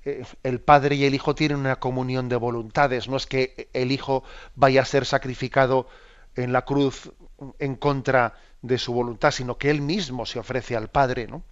eh, el Padre y el Hijo tienen una comunión de voluntades. No es que el Hijo vaya a ser sacrificado en la cruz en contra de su voluntad, sino que él mismo se ofrece al Padre. ¿no?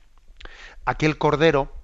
Aquel cordero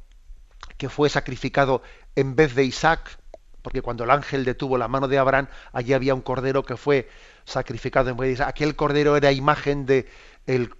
que fue sacrificado en vez de Isaac, porque cuando el ángel detuvo la mano de Abraham, allí había un cordero que fue sacrificado en vez de Aquel cordero era imagen de el,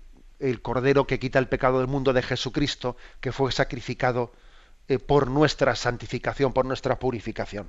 cordero que quita el pecado del mundo de Jesucristo, que fue sacrificado eh, por nuestra santificación, por nuestra purificación.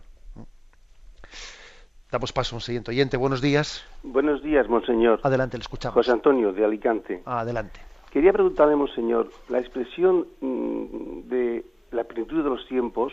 Damos paso a un siguiente oyente. Buenos días. Buenos días, monseñor. Adelante, le escuchamos. José Antonio, de Alicante. Adelante. Quería preguntarle, monseñor, la expresión mm, de plenitud de los tiempos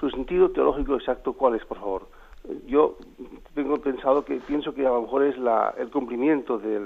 su sentido teológico exacto, ¿cuál es, por favor? Yo tengo pensado que pienso que a lo mejor es la, el cumplimiento del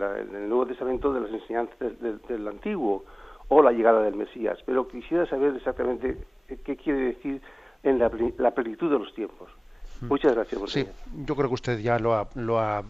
Nuevo Testamento de las enseñanzas del, Antiguo o la llegada del Mesías, pero quisiera saber exactamente qué quiere decir en la, plenitud de los tiempos. Hmm. Muchas gracias. Por sí, yo creo que usted ya lo ha, lo ha,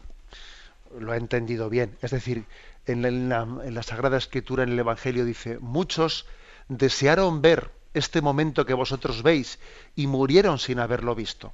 lo ha entendido bien. Es decir, en la, en la Sagrada Escritura, en el Evangelio, dice, muchos desearon ver este momento que vosotros veis y murieron sin haberlo visto.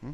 ¿Mm?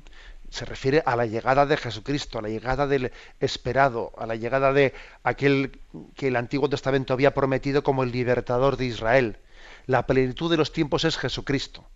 Se refiere a la llegada de Jesucristo, a la llegada del esperado, a la llegada de aquel que el Antiguo Testamento había prometido como el libertador de Israel. La plenitud de los tiempos es Jesucristo.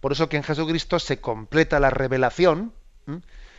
Por eso que en Jesucristo se completa la revelación,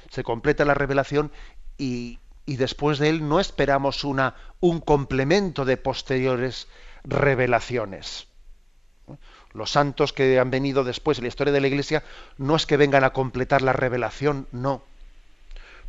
se completa la revelación y, y, después de él no esperamos una, un complemento de posteriores revelaciones. Los santos que han venido después en la historia de la Iglesia no es que vengan a completar la revelación, no.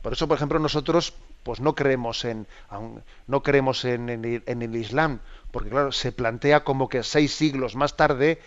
Por eso, por ejemplo, nosotros pues no creemos en no creemos en, el, Islam, porque claro, se plantea como que seis siglos más tarde,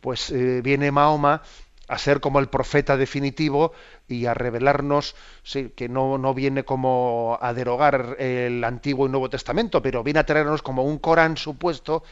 pues eh, viene Mahoma a ser como el profeta definitivo y a revelarnos sí, que no, no viene como a derogar el Antiguo y Nuevo Testamento, pero viene a traernos como un Corán supuesto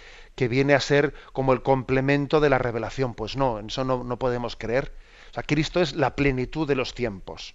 que viene a ser como el complemento de la revelación. Pues no, en eso no, no podemos creer. O sea, Cristo es la plenitud de los tiempos.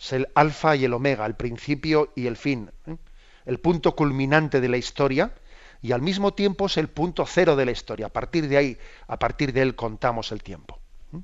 Es el alfa y el omega, el principio y el fin. ¿eh? El punto culminante de la historia y al mismo tiempo es el punto cero de la historia. A partir de ahí, a partir de él contamos el tiempo. ¿eh?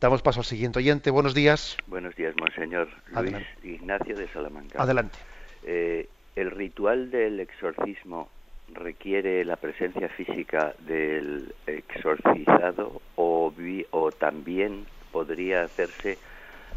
Damos paso al siguiente oyente. Buenos días. Buenos días, monseñor Luis Ignacio de Salamanca. Adelante. Eh, el ritual del exorcismo requiere la presencia física del exorcizado o, o también podría hacerse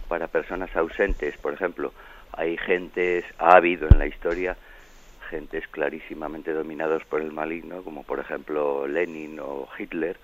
para personas ausentes. Por ejemplo, hay gentes, ha habido en la historia gentes clarísimamente dominados por el maligno, como por ejemplo Lenin o Hitler.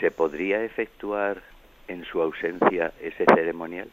¿Se podría efectuar en su ausencia ese ceremonial?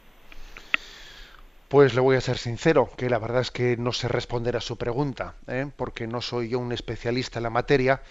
Pues le voy a ser sincero, que la verdad es que no sé responder a su pregunta, ¿eh? porque no soy yo un especialista en la materia.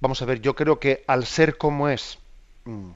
Vamos a ver, yo creo que al ser como es, mm,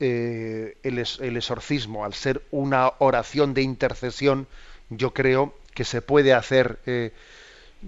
eh, el, exorcismo, al ser una oración de intercesión, yo creo que se puede hacer, eh,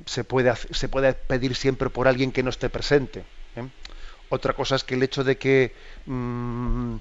se, puede, pedir siempre por alguien que no esté presente. Otra cosa es que el hecho de que mm,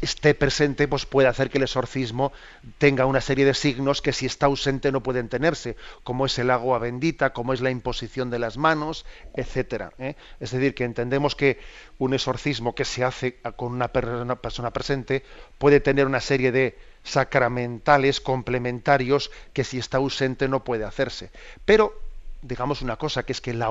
esté presente, pues puede hacer que el exorcismo tenga una serie de signos que si está ausente no pueden tenerse, como es el agua bendita, como es la imposición de las manos, etcétera. ¿eh? Es decir, que entendemos que un exorcismo que se hace con una persona presente puede tener una serie de sacramentales complementarios que si está ausente no puede hacerse. Pero digamos una cosa, que es que la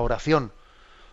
oración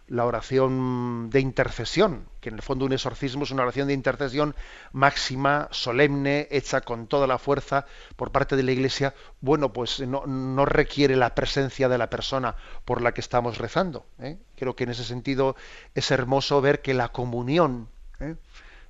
la oración de intercesión, que en el fondo un exorcismo es una oración de intercesión máxima, solemne, hecha con toda la fuerza por parte de la Iglesia, bueno, pues no, requiere la presencia de la persona por la que estamos rezando. ¿eh? Creo que en ese sentido es hermoso ver que la comunión, ¿eh?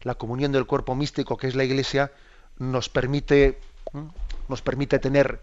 la comunión del cuerpo místico que es la Iglesia, nos permite ¿eh? nos permite tener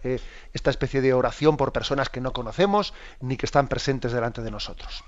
esta especie de oración por personas que no conocemos ni que están presentes delante de nosotros.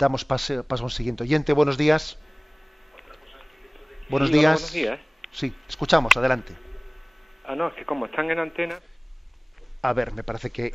Damos paso, paso a un siguiente oyente. Buenos días. Buenos días. buenos días. Sí, escuchamos, adelante. Ah, no, es que como están en antena. A ver, me parece que.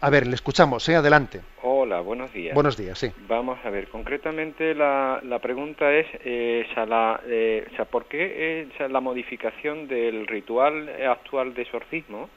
A ver, le escuchamos, ¿eh? Adelante. Hola, buenos días. Buenos días, sí. Vamos a ver, concretamente la, la pregunta es: eh, la, eh, ¿por qué eh, la modificación del ritual actual de exorcismo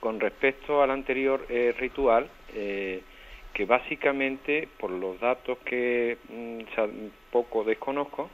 con respecto al anterior eh, ritual? Eh, que básicamente, por los datos que mm, poco desconozco,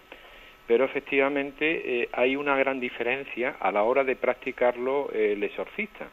pero efectivamente eh, hay una gran diferencia a la hora de practicarlo eh, el exorcista.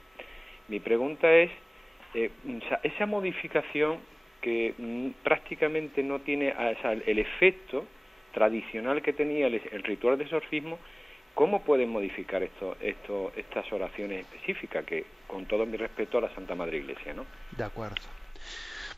Mi pregunta es, eh, esa modificación que mm, prácticamente no tiene el efecto tradicional que tenía el, ritual de exorcismo, ¿cómo pueden modificar esto, esto, estas oraciones específicas? Que con todo mi respeto a la Santa Madre Iglesia, ¿no? De acuerdo.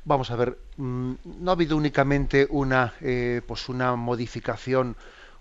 Vamos a ver, mm, no ha habido únicamente una, eh, pues una modificación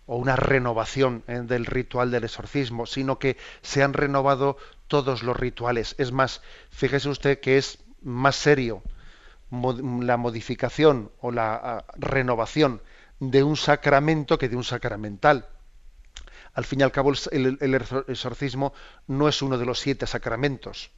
o una renovación eh, del ritual del exorcismo, sino que se han renovado todos los rituales. Es más, fíjese usted que es más serio la modificación o la ah, renovación de un sacramento que de un sacramental. Al fin y al cabo, el, exorcismo no es uno de los siete sacramentos.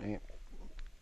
Eh,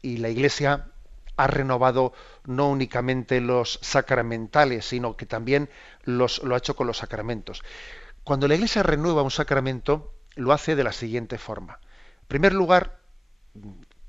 y la Iglesia ha renovado no únicamente los sacramentales, sino que también los, lo ha hecho con los sacramentos. Cuando la Iglesia renueva un sacramento, lo hace de la siguiente forma. En primer lugar,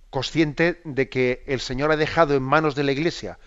consciente de que el Señor ha dejado en manos de la Iglesia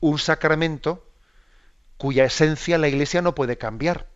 un sacramento cuya esencia la Iglesia no puede cambiar.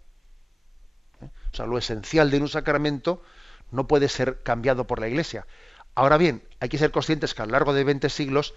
O sea, lo esencial de un sacramento no puede ser cambiado por la Iglesia. Ahora bien, hay que ser conscientes que a lo largo de 20 siglos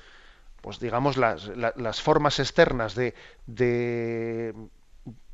pues digamos, las, las formas externas de, de,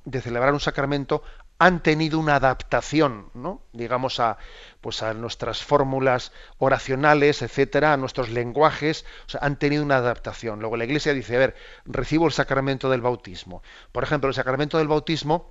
de celebrar un sacramento han tenido una adaptación, ¿no? digamos, a, pues a nuestras fórmulas oracionales, etcétera, a nuestros lenguajes, han tenido una adaptación. Luego la Iglesia dice, a ver, recibo el sacramento del bautismo. Por ejemplo, el sacramento del bautismo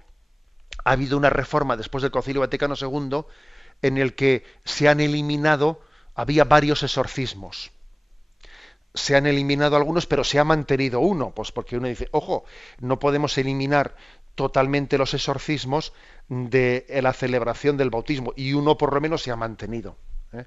ha habido una reforma después del Concilio Vaticano II en el que se han eliminado, había varios exorcismos. Se han eliminado algunos, pero se ha mantenido uno, pues porque uno dice, ojo, no podemos eliminar totalmente los exorcismos de la celebración del bautismo y uno por lo menos se ha mantenido. ¿eh?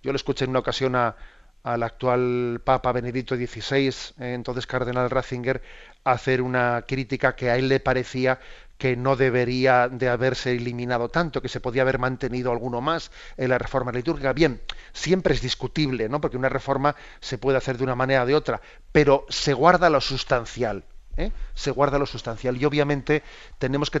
Yo le escuché en una ocasión al actual Papa Benedicto XVI, eh, entonces Cardenal Ratzinger, hacer una crítica que a él le parecía que no debería de haberse eliminado tanto, que se podía haber mantenido alguno más en la reforma litúrgica. Bien, siempre es discutible, ¿no? Porque una reforma se puede hacer de una manera o de otra, pero se guarda lo sustancial. ¿eh? se guarda lo sustancial. Y obviamente tenemos que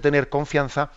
tener confianza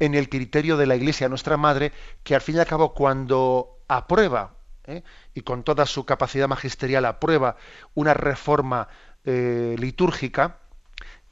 en el criterio de la Iglesia, nuestra Madre, que al fin y al cabo cuando aprueba, ¿eh? y con toda su capacidad magisterial aprueba una reforma eh, litúrgica,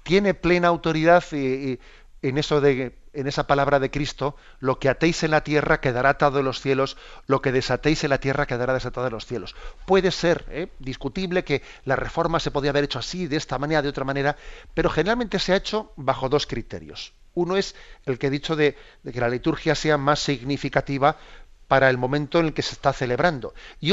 tiene plena autoridad en eso de en esa palabra de Cristo, lo que atéis en la tierra quedará atado en los cielos, lo que desatéis en la tierra quedará desatado en los cielos. Puede ser ¿eh? discutible que la reforma se podía haber hecho así, de esta manera, de otra manera, pero generalmente se ha hecho bajo dos criterios. Uno es el que he dicho de que la liturgia sea más significativa para el momento en el que se está celebrando. Y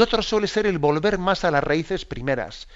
otro suele ser el volver más a las raíces primeras.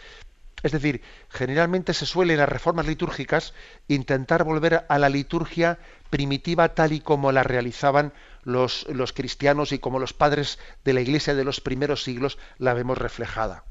Es decir, generalmente se suele en las reformas litúrgicas intentar volver a la liturgia primitiva tal y como la realizaban los, los, cristianos y como los padres de la iglesia de los primeros siglos la vemos reflejada.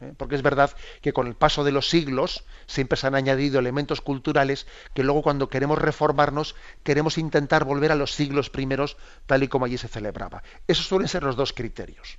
¿eh? Porque es verdad que con el paso de los siglos siempre se han añadido elementos culturales que luego cuando queremos reformarnos queremos intentar volver a los siglos primeros tal y como allí se celebraba. Esos suelen ser los dos criterios.